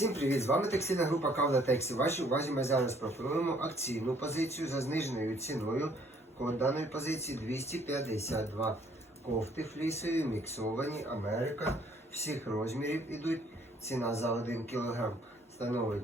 Всім привіт! З вами текстильна група Кавла Тексі. Вашій увазі ми зараз пропонуємо акційну позицію за зниженою ціною. Код даної позиції 252 кофти флісові, міксовані, Америка. Всіх розмірів ідуть. Ціна за 1 кг становить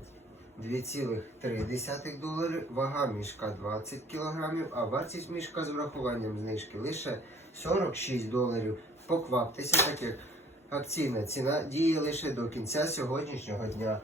2,3 долари, вага мішка 20 кг, а вартість мішка з врахуванням знижки лише 46 доларів. Покваптеся, так як акційна ціна діє лише до кінця сьогоднішнього дня.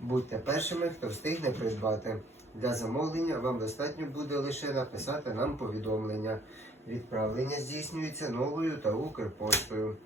Будьте першими, хто встигне придбати. Для замовлення вам достатньо буде лише написати нам повідомлення. Відправлення здійснюється новою та Укрпоштою.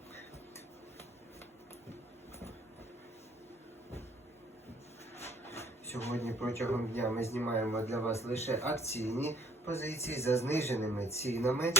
Сьогодні протягом дня ми знімаємо для вас лише акційні позиції за зниженими цінами.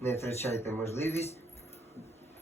Не втрачайте можливість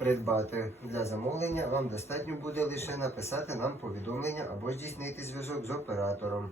придбати для замовлення. Вам достатньо буде лише написати нам повідомлення або здійснити зв'язок з оператором.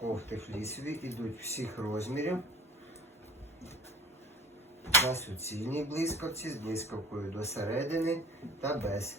Кофти флісові йдуть всіх розмірів. На суцільній блискавці з блискавкою до середини та без.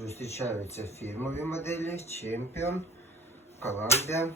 Зустрічаються фірмові моделі Champion, Columbia.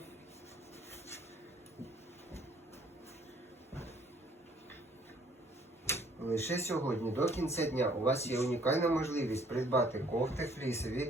Лише сьогодні до кінця дня у вас є унікальна можливість придбати кофти флісові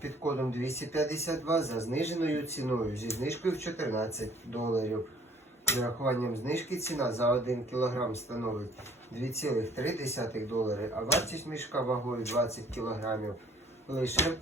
під кодом 252 за зниженою ціною зі знижкою в 14 доларів. З урахуванням знижки ціна за 1 кг становить 2,3 долари, а вартість мішка вагою 20 кг лише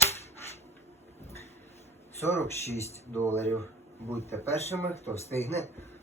46 доларів. Будьте першими, хто встигне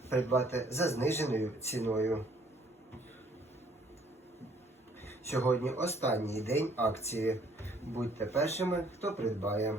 придбати за зниженою ціною. Сьогодні останній день акції. Будьте першими, хто придбає.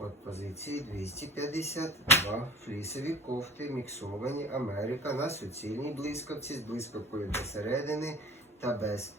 Код позиції 252. Флісові кофти, міксовані Америка на суцільній блискавці з блискавкою до середини та без.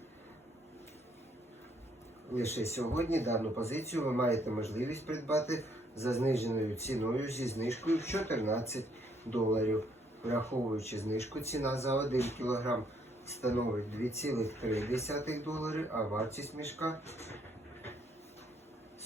Лише сьогодні дану позицію ви маєте можливість придбати за зниженою ціною зі знижкою в 14 доларів. Враховуючи знижку, ціна за 1 кг становить 2,3 долари, а вартість мішка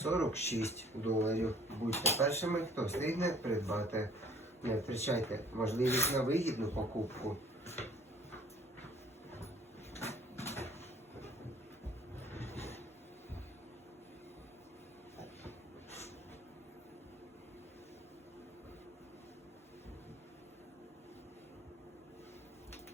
46 доларів. Будьте першими, хто встигне придбати. Не втрачайте можливість на вигідну покупку.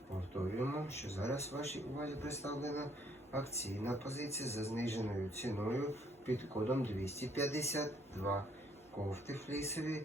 Повторюємо, що зараз вашій увазі представлена акційна позиція за зниженою ціною під кодом 252. Кофти флісові,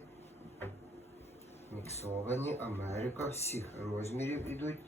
міксовані, Америка, всіх розмірів ідуть.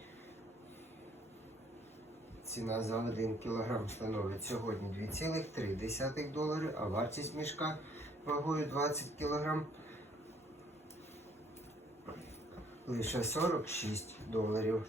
Ціна за 1 кг становить сьогодні 2,3 долари, а вартість мішка вагою 20 кг лише 46 доларів.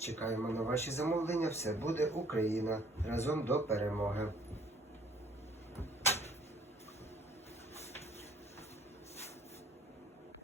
Чекаємо на ваші замовлення. Все буде Україна разом до перемоги.